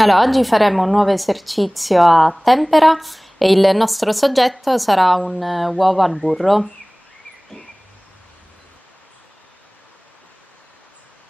Allora, oggi faremo un nuovo esercizio a tempera e il nostro soggetto sarà un uh, uovo al burro.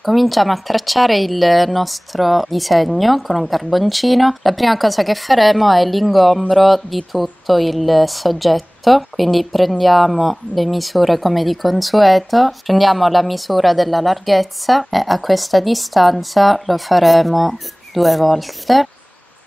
Cominciamo a tracciare il nostro disegno con un carboncino. La prima cosa che faremo è l'ingombro di tutto il soggetto, quindi prendiamo le misure come di consueto, prendiamo la misura della larghezza e a questa distanza lo faremo due volte.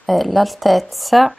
E l'altezza?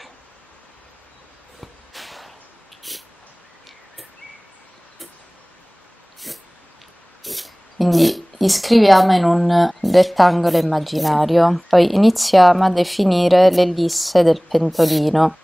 Quindi iscriviamo in un rettangolo immaginario. Poi iniziamo a definire l'ellisse del pentolino.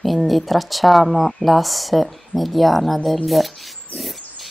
Quindi tracciamo l'asse mediana del,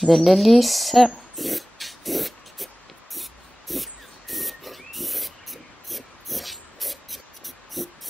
dell'ellisse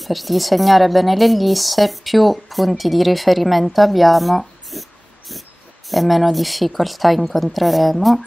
per disegnare bene l'ellisse più punti di riferimento abbiamo e meno difficoltà incontreremo.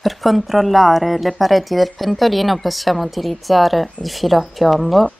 Per controllare le pareti del pentolino possiamo utilizzare il filo a piombo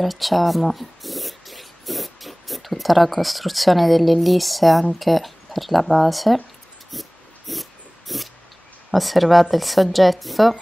tracciamo tutta la costruzione dell'ellisse anche per la base osservate il soggetto.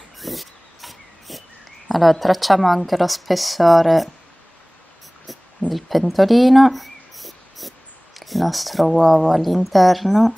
Allora tracciamo anche lo spessore del pentolino il nostro uovo all'interno.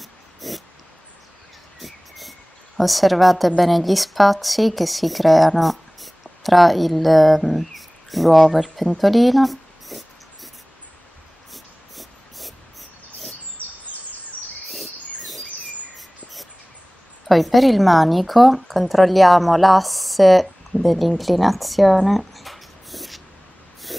Osservate bene gli spazi che si creano tra l'uovo e il pentolino Poi per il manico controlliamo l'asse dell'inclinazione.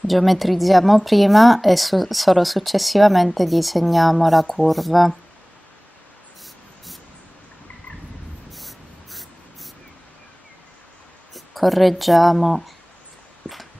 Geometrizziamo prima e su solo successivamente disegniamo la curva correggiamo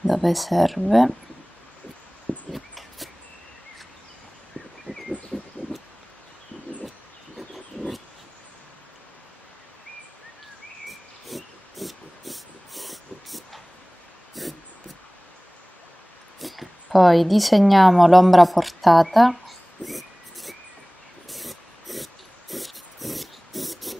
dove serve. Poi disegniamo l'ombra portata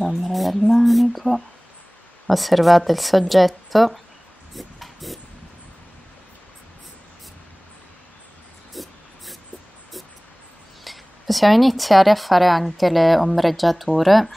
l'ombra del manico osservate il soggetto. Possiamo iniziare a fare anche le ombreggiature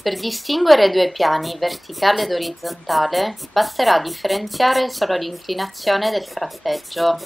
Per distinguere due piani, verticale ed orizzontale, basterà differenziare solo l'inclinazione del tratteggio.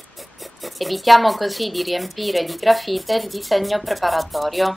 Evitiamo così di riempire di grafite il disegno preparatorio.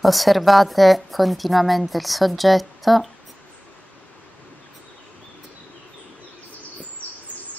Osservate continuamente il soggetto.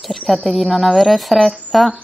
Cercate di non avere fretta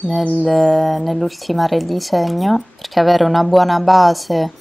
nel, nell'ultimare il disegno perché avere una buona base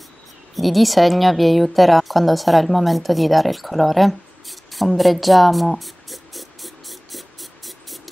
di disegno vi aiuterà quando sarà il momento di dare il colore. Ombreggiamo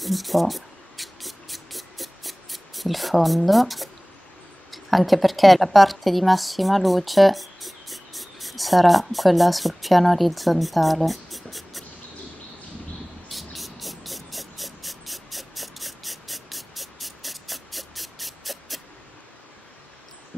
un po' il fondo anche perché la parte di massima luce sarà quella sul piano orizzontale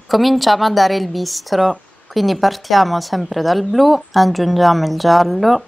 cominciamo a dare il bistro. Quindi partiamo sempre dal blu aggiungiamo il giallo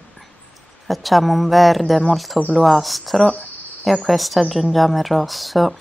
facciamo un verde molto bluastro e a questo aggiungiamo il rosso.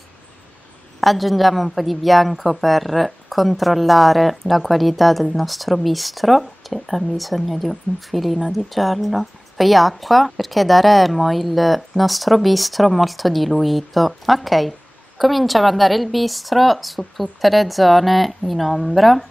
Aggiungiamo un po' di bianco per controllare la qualità del nostro bistro che ha bisogno di un filino di giallo. Poi acqua perché daremo il nostro bistro molto diluito. Ok cominciamo a dare il bistro su tutte le zone in ombra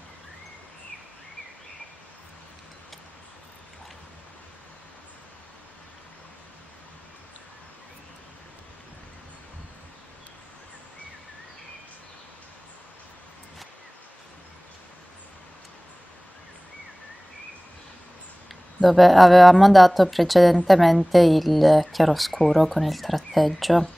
dove avevamo dato precedentemente il chiaroscuro con il tratteggio.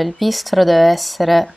Il bistro deve essere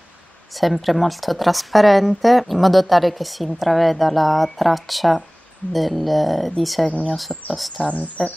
sempre molto trasparente in modo tale che si intraveda la traccia del disegno sottostante.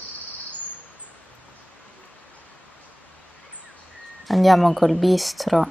Andiamo col bistro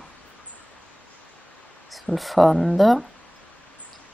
sul fondo.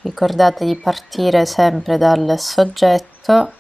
Ricordate di partire sempre dal soggetto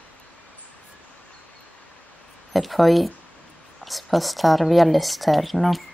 e poi spostarvi all'esterno.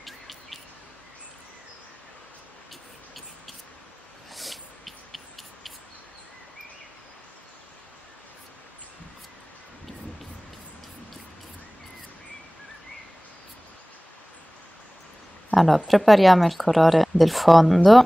Allora prepariamo il colore del fondo. Un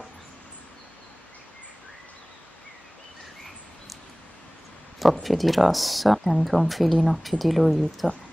po' più di rosso e anche un filino più diluito.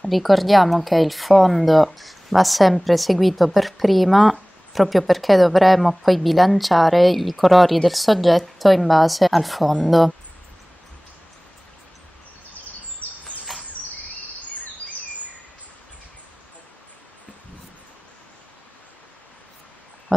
Ricordiamo che il fondo va sempre seguito per prima proprio perché dovremo poi bilanciare i colori del soggetto in base al fondo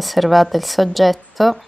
osservate il soggetto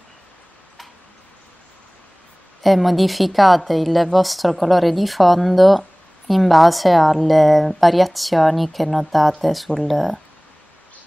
e modificate il vostro colore di fondo in base alle variazioni che notate sul,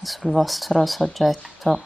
sul vostro soggetto.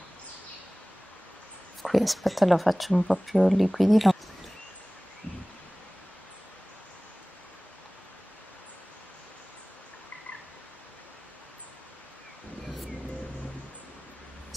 Qui aspetta lo faccio un po' più liquidino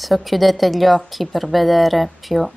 socchiudete gli occhi per vedere più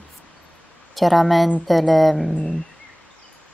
chiaramente le mm,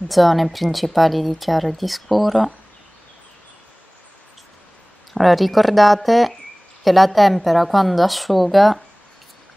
zone principali di chiaro e di scuro. Allora ricordate che la tempera quando asciuga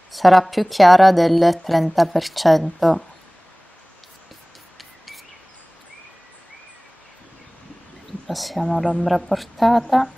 sarà più chiara del 30% passiamo l'ombra portata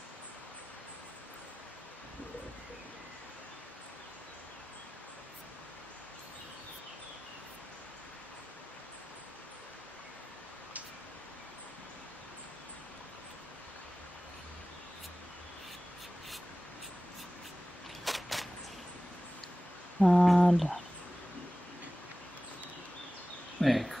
Ecco.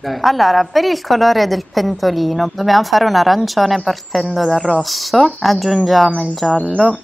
Dai. Allora, per il colore del pentolino dobbiamo fare un arancione partendo dal rosso. Aggiungiamo il giallo,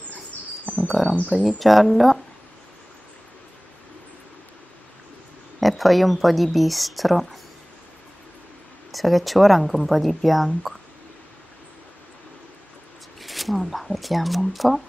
ancora un po' di giallo e poi un po' di bistro. So che ci vuole anche un po' di bianco. Allora, vediamo un po'.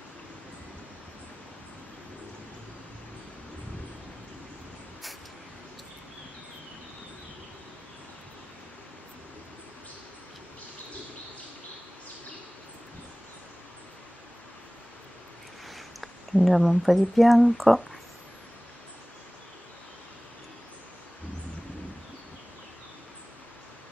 Aggiungiamo un po' di bianco.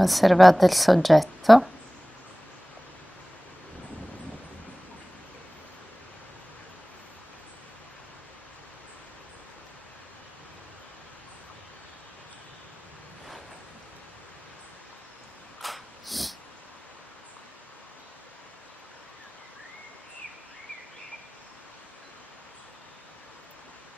Osservate il soggetto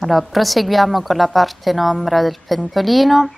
Allora, proseguiamo con la parte in ombra del pentolino.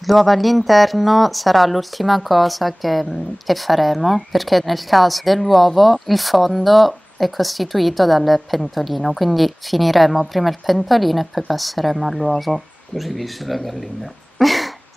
L'uovo all'interno sarà l'ultima cosa che, che faremo perché nel caso dell'uovo il fondo è costituito dal pentolino, quindi finiremo prima il pentolino e poi passeremo all'uovo. Così disse la gallina.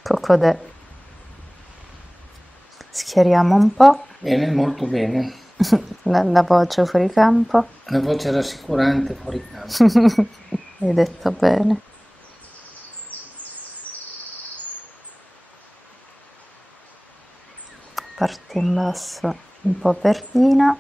Cocodè. Schiariamo un po'. Bene, molto bene. la, la voce fuori campo. Una voce rassicurante fuori campo. Hai detto bene. Parte in basso un po' verdina.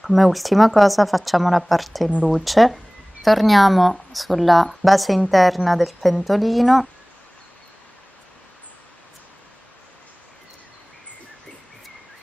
Come ultima cosa facciamo la parte in luce. Torniamo sulla base interna del pentolino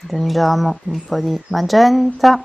aggiungiamo un po' di magenta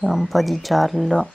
e un po' di giallo.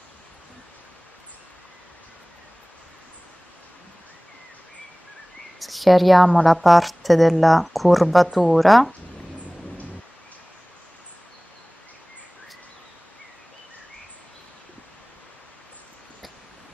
Schiariamo la parte della curvatura.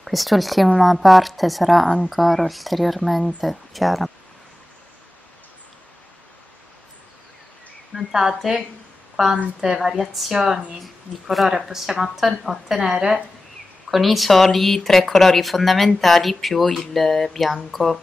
Quest'ultima parte sarà ancora ulteriormente chiara Notate quante variazioni di colore possiamo ottenere con i soli tre colori fondamentali più il bianco.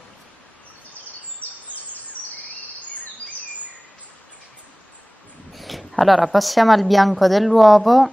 Allora passiamo al bianco dell'uovo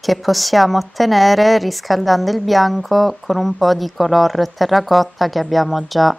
che possiamo ottenere riscaldando il bianco con un po' di color terracotta che abbiamo già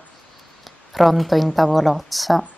pronto in tavolozza.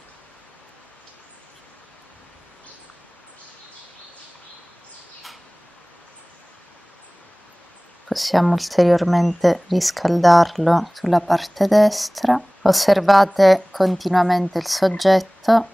Possiamo ulteriormente riscaldarlo sulla parte destra. Osservate continuamente il soggetto.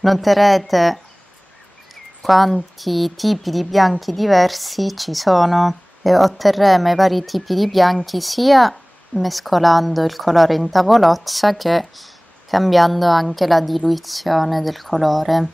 Noterete quanti tipi di bianchi diversi ci sono e otterremo i vari tipi di bianchi sia mescolando il colore in tavolozza che cambiando anche la diluizione del colore.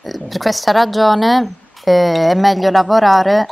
Per questa ragione eh, è meglio lavorare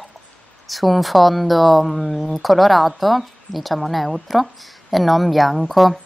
su un fondo mh, mm, colorato, diciamo neutro, e non bianco.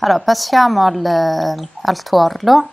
Allora, passiamo al, al tuorlo.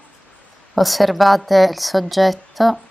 Osservate il soggetto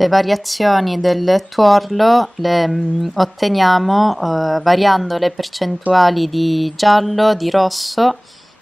le variazioni del tuorlo le mh, mm, otteniamo eh, variando le percentuali di giallo, di rosso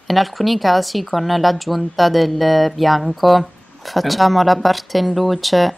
e in alcuni casi con l'aggiunta del bianco. Facciamo la parte in luce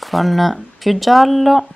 con più giallo,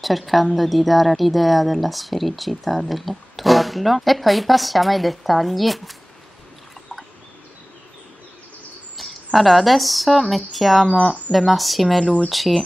cercando di dare l'idea della sfericità del tuorlo e poi passiamo ai dettagli. Allora, adesso mettiamo le massime luci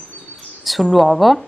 sull'uovo.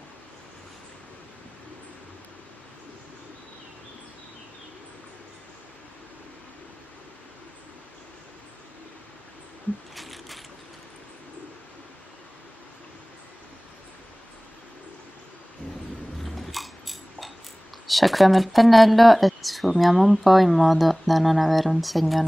Sciacquiamo il pennello e sfumiamo un po' in modo da non avere un segno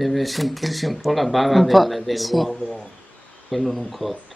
Deve sentirsi un po' la bava del, dell'uovo, sì. quello non cotto.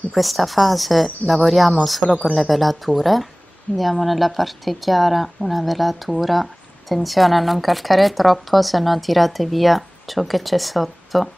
In questa fase lavoriamo solo con le velature. Andiamo nella parte chiara una velatura. Attenzione a non calcare troppo, se no tirate via ciò che c'è sotto.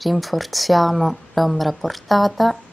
Rinforziamo l'ombra portata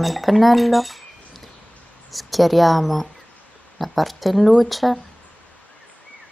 sciacquiamo il pennello schiariamo la parte in luce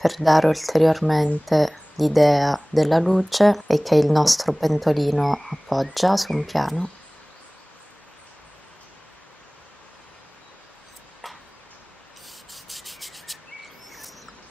per dare ulteriormente l'idea della luce e che il nostro pentolino appoggia su un piano.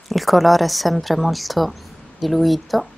Il colore è sempre molto diluito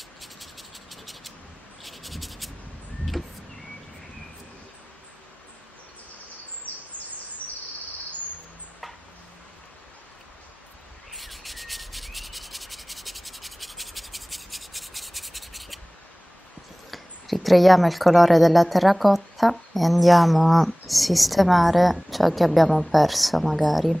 ricreiamo il colore della terracotta e andiamo a sistemare ciò che abbiamo perso magari.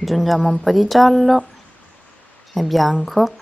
aggiungiamo un po' di giallo e bianco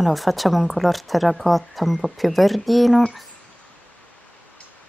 allora facciamo un color terracotta un po' più verdino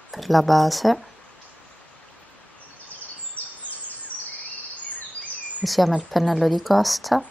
per la base. Usiamo il pennello di costa.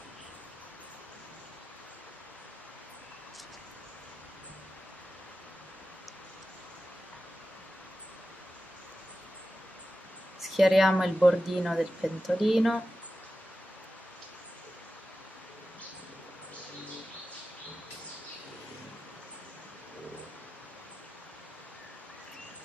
Schiariamo il bordino del pentolino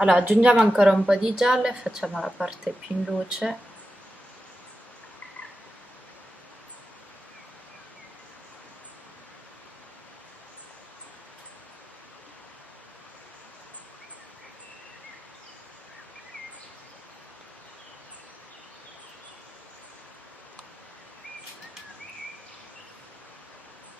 allora aggiungiamo ancora un po' di giallo e facciamo la parte più in luce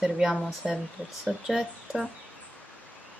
osserviamo sempre il soggetto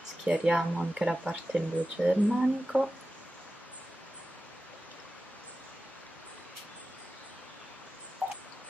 schiariamo anche la parte in luce del manico.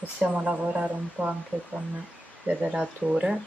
Possiamo lavorare un po' anche con le velature.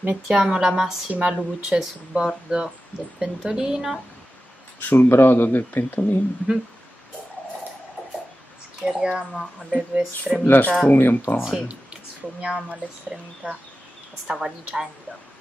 Mettiamo la massima luce sul bordo del pentolino. Sul brodo del pentolino schiariamo alle due estremità. La sfumi un po'. Sì, eh. sfumiamo alle estremità. Lo stavo dicendo.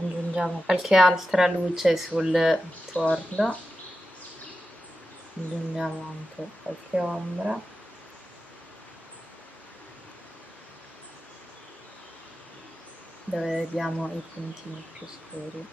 Aggiungiamo qualche altra luce sul tuorlo aggiungiamo anche qualche ombra. Dove vediamo i puntini più scuri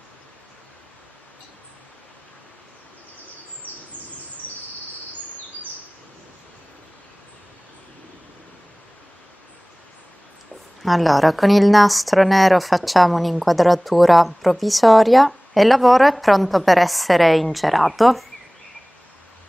Allora, con il nastro nero facciamo un'inquadratura provvisoria e il lavoro è pronto per essere incerato.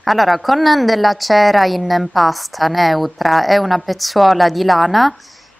Allora, con della cera in pasta neutra e una pezzuola di lana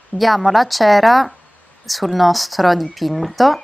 diamo la cera sul nostro dipinto.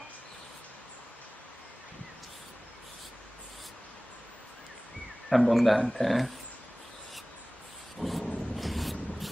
Abbondante, eh?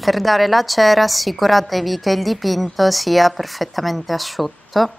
Per dare la cera assicuratevi che il dipinto sia perfettamente asciutto.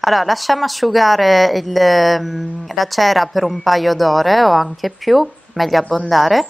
Allora, lasciamo asciugare il, ehm, la cera per un paio d'ore o anche più, meglio abbondare,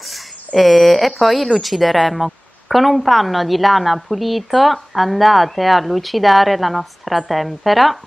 e, e poi lucideremo. Con un panno di lana pulito andate a lucidare la nostra tempera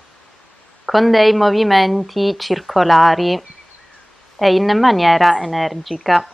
con dei movimenti circolari e in maniera energica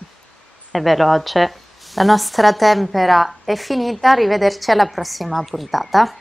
e veloce. La nostra tempera è finita, arrivederci alla prossima puntata.